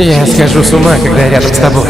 Я схожу с ума, когда рядом с тобой.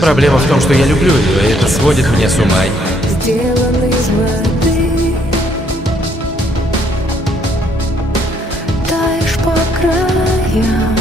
Проблема в том, что я люблю ее, и это сводит меня с ума. сделан из воды. Таешь по краям,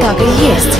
Так и есть.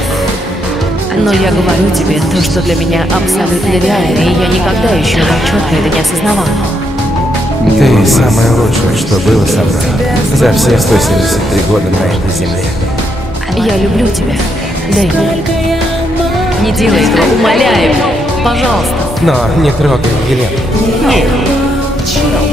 Но я говорю тебе то, что для меня абсолютно реально, и я никогда еще так четко это не осознавала. Ты самое лучшее, что было со мной за все 173 года на этой земле. Я люблю тебя. Дэймон, только я могу. не делай этого, умоляю. Пожалуйста. Но не трогай Елену.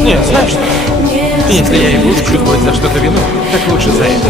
Нет, знаешь что? Если я и буду чувствовать за что-то вину, так лучше за это.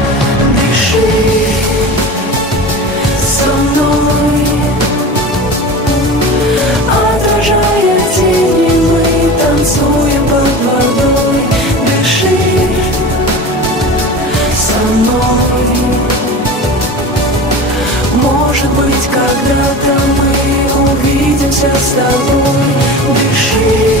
Быть, когда-то мы увидимся с тобой. Дыши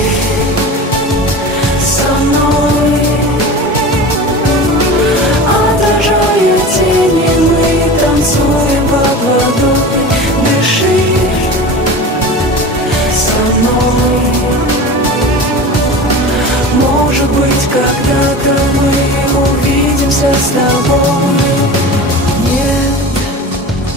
со мной. Отражая тени, мы танцуем под водой. Дыши со мной. Может быть, когда-то мы увидимся с тобой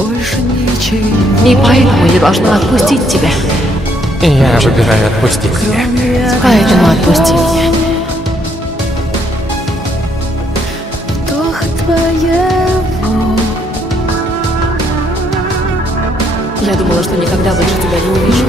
Больше ничего И поэтому я должна отпустить тебя. Я выбираю отпустить тебя. Поэтому отпусти меня. Вдох твоего Я думала, что никогда больше тебя не увижу.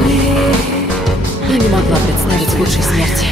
Я не могла представить худшей смерти.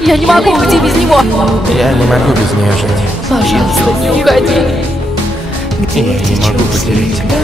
Я не могу уйти без него! Я не могу без нее жить. Пожалуйста, не уходи. Я не могу потерять тебя.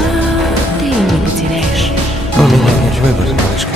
Ты не потеряешь. У меня нет выбора, малышка.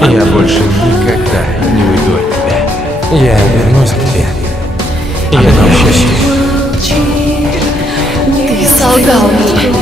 Я больше никогда не уйду от тебя. Я вернусь к тебе. Я научусь. Ты солгал мне.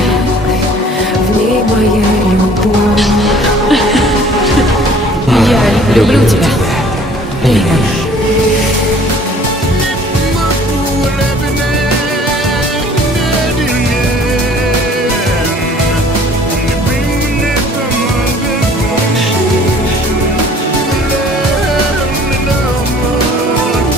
В ней моя любовь Я люблю тебя.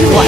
Чего?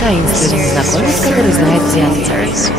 Таинственный незнакомец, который знает все отцы.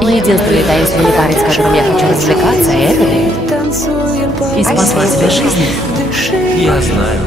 Единственный таинственный парень, с которым я хочу развлекаться, это ты. И спасла тебе жизнь. Дыши Я знаю.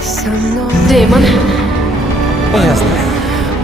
со мной Дэймон, Я знаю.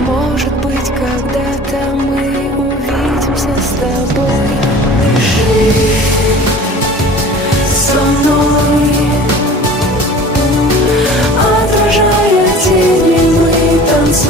Может быть, когда-то мы увидимся с тобой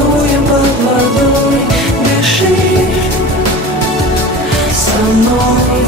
танцуем под водой Дыши со мной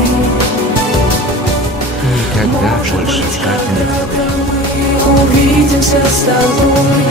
Никогда больше так не Когда мы увидимся с тобой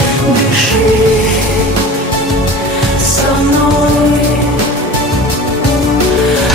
Дыши со мной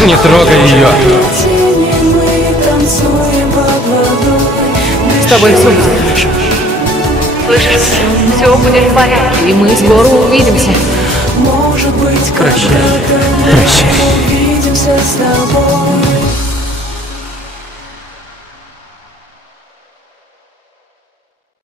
Не трогай ее. Тени мы танцуем под водой с тобой хорошо. Слышишь? Все будет в порядке, и мы скоро увидимся. Может быть, Прощай. тобой